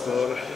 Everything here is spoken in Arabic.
الصالح.